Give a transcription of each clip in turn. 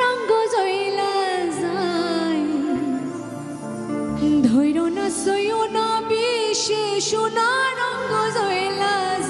রঙ্গ জয়লা যায়।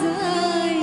যায়।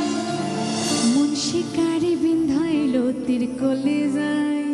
শিকারি বিন্ধাইল তীর কলে যায়।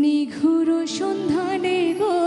নিঘুর সন্ধানে গো,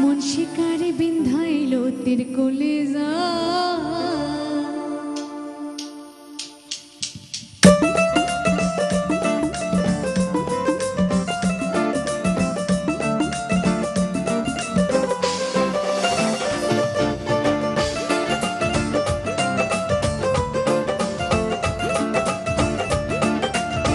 মন শিকারি বিন্ধাইল তীর কলে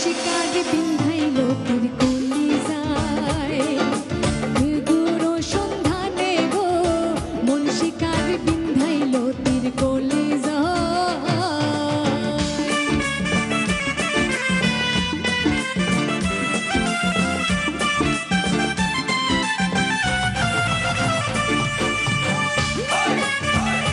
শিকার বিন্ধাই লোকের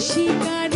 শিকার